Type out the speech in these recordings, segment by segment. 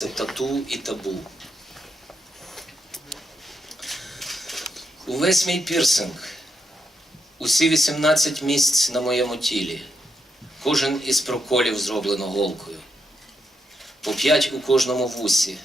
Це тату і табу. Увесь мій пірсинг, усі 18 місць на моєму тілі, кожен із проколів зроблено голкою, по п'ять у кожному вусі,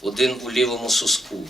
один у лівому суску,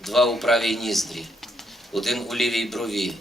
два у правій ніздрі, один у лівій брові,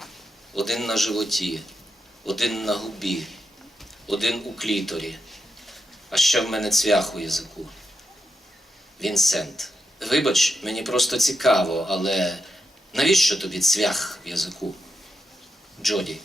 один на животі, один на губі, один у кліторі, а ще в мене цвях у язику. Вінсент, вибач, мені просто цікаво, але навіщо тобі цвях в язику? Джоді,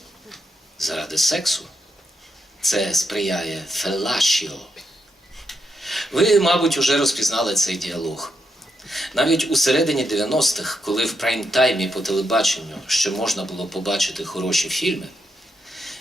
заради сексу? Це сприяє фелашіо. Ви, мабуть, уже розпізнали цей діалог. Навіть у середині 90-х, коли в прайм-таймі по телебаченню ще можна було побачити хороші фільми,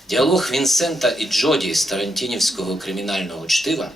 діалог Вінсента і Джоді з Тарантінівського кримінального чтива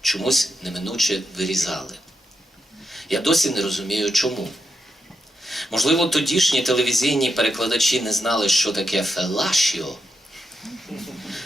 чомусь неминуче вирізали. Я досі не розумію, чому. Можливо, тодішні телевізійні перекладачі не знали, що таке фелашіо.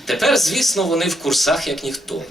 Тепер, звісно, вони в курсах як ніхто.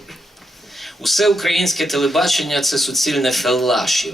Усе українське телебачення це суцільне фелашіо.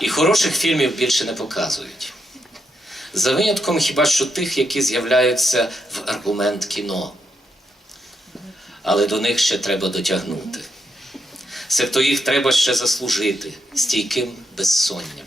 І хороших фільмів більше не показують. За винятком хіба що тих, які з'являються в аргумент кіно. Але до них ще треба дотягнути. Себто їх треба ще заслужити стійким безсонням.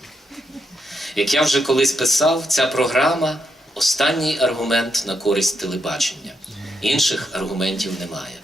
Як я вже колись писав, ця програма останній аргумент на користь телебачення. Інших аргументів немає.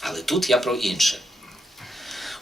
Але тут я про інше.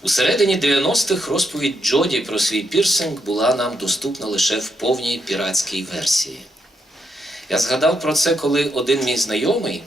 У середині 90-х розповідь Джоді про свій пірсинг була нам доступна лише в повній піратській версії. Я згадав про це, коли один мій знайомий,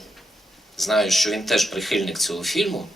знаю, що він теж прихильник цього фільму,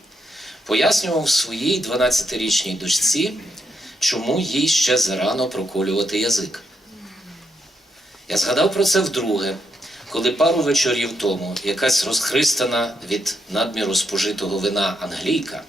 пояснював своїй 12-річній дочці, чому їй ще зарано проколювати язик. Я згадав про це вдруге, коли пару вечорів тому якась розхристана від надміру спожитого вина англійка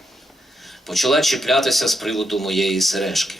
почала чіплятися з приводу моєї сережки.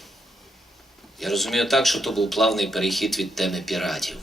Я розумію так, що то був плавний перехід від теми піратів.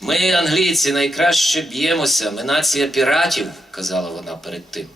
Ми, англійці, найкраще б'ємося, ми нація піратів, казала вона перед тим.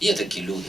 Є такі люди.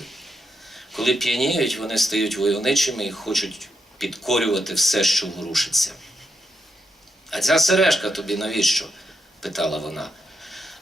Коли п'яніють, вони стають войовничими і хочуть підкорювати все, що ворушиться. А ця сережка тобі навіщо? питала вона.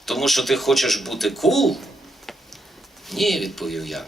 Тому що ти хочеш бути кул? Ні, відповів я.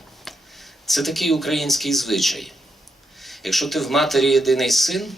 Це такий український звичай. Якщо ти в матері єдиний син,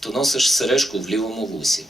то носиш сережку в лівому вусі.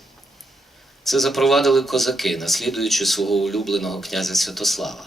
Це запровадили козаки, наслідуючи свого улюбленого князя Святослава,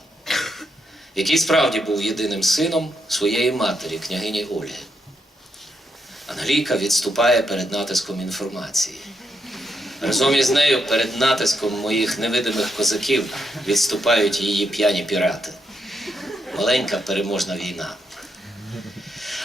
який справді був єдиним сином своєї матері, княгині Ольги. Англійка відступає перед натиском інформації. Разом із нею перед натиском моїх невидимих козаків відступають її п'яні пірати. Маленька переможна війна.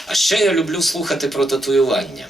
А ще я люблю слухати про татуювання.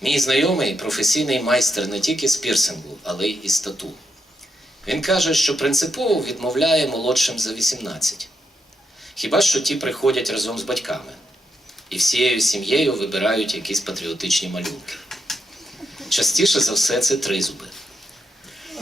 Мій знайомий професійний майстер не тільки з пірсингу, але й із тату. Він каже, що принципово відмовляє молодшим за 18. Хіба що ті приходять разом з батьками і всією сім'єю вибирають якісь патріотичні малюнки. Частіше за все це тризуби.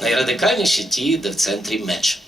Найрадикальніші ті, де в центрі меч.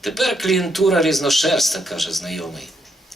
Тепер клієнтура різношерста, каже знайомий.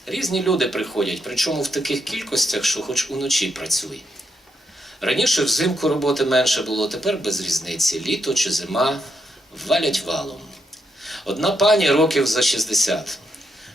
Різні люди приходять, причому в таких кількостях, що хоч уночі працюй. Раніше взимку роботи менше було, тепер без різниці. Літо чи зима валять валом. Одна пані років за 60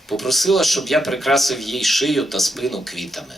попросила, щоб я прикрасив їй шию та спину квітами.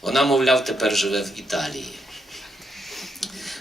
Вона, мовляв, тепер живе в Італії.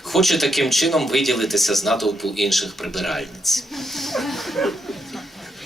Хоче таким чином виділитися з натовпу інших прибиральниць.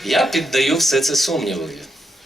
Я піддаю все це сумнівові.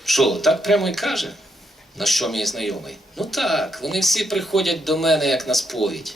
Що, так прямо й каже? На що мій знайомий? Ну так, вони всі приходять до мене як на сповідь.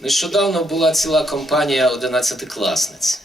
Нещодавно була ціла компанія одинадцятикласниць.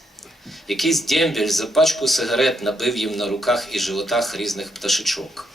Якийсь дембіль за пачку сигарет набив їм на руках і животах різних пташечок.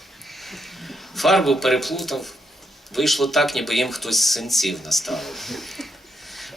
Фарбу переплутав, вийшло так, ніби їм хтось з синців наставив.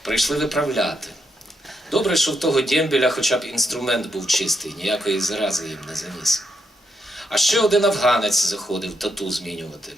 Прийшли виправляти. Добре, що в того дембіля хоча б інструмент був чистий, ніякої зарази їм не заніс. А ще один афганець заходив тату змінювати.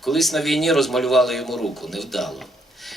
Колись на війні розмалювали йому руку, невдало.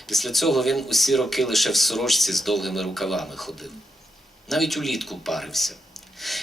Після цього він усі роки лише в сорочці з довгими рукавами ходив. Навіть улітку парився.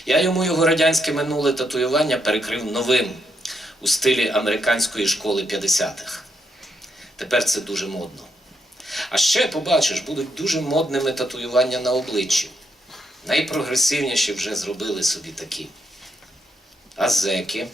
Я йому його радянське минуле татуювання перекрив новим у стилі американської школи 50-х. Тепер це дуже модно. А ще побачиш, будуть дуже модними татуювання на обличчі. Найпрогресивніші вже зробили собі такі. А зеки,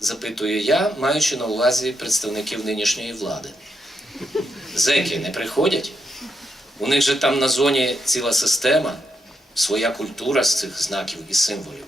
запитую я, маючи на увазі представників нинішньої влади. Зеки не приходять? У них же там на зоні ціла система, своя культура з цих знаків і символів.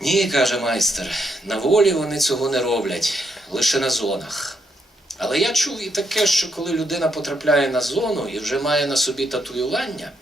Ні, каже майстер, на волі вони цього не роблять, лише на зонах. Але я чув і таке, що коли людина потрапляє на зону і вже має на собі татуювання,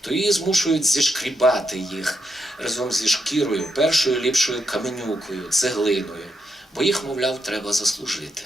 то її змушують зішкрібати їх разом зі шкірою, першою ліпшою каменюкою, цеглиною, бо їх, мовляв, треба заслужити.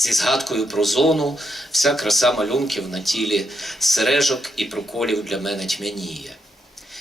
Зі згадкою про зону, вся краса малюнків на тілі, сережок і проколів для мене тьмяніє.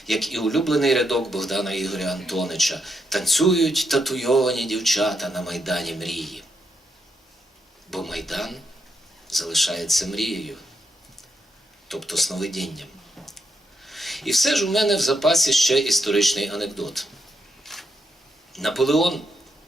Як і улюблений рядок Богдана Ігоря Антонича, танцюють татуйовані дівчата на майдані мрії. Бо майдан залишається мрією, тобто сновидінням. І все ж у мене в запасі ще історичний анекдот. Наполеон,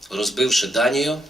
розбивши Данію,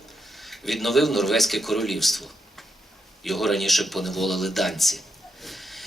відновив Норвезьке королівство. Його раніше поневолили данці.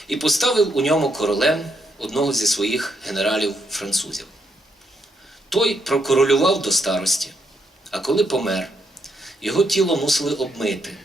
І поставив у ньому королем одного зі своїх генералів-французів. Той прокоролював до старості, а коли помер, його тіло мусили обмити.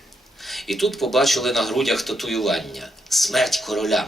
І тут побачили на грудях татуювання смерть королям.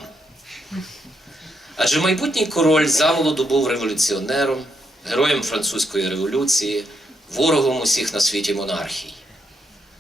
Адже майбутній король замолоду був революціонером, героєм французької революції, ворогом усіх на світі монархій.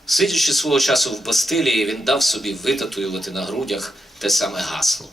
Сидячи свого часу в Бастилії, він дав собі витатуювати на грудях те саме гасло.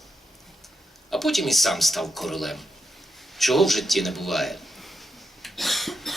А потім і сам став королем. Чого в житті не буває.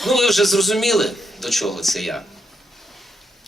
Ну, ви вже зрозуміли, до чого це я.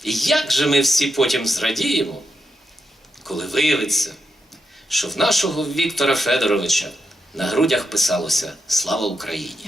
І як же ми всі потім зрадіємо, коли виявиться, що в нашого Віктора Федоровича на грудях писалося Слава Україні.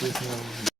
就是